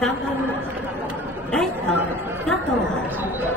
3番ライト佐藤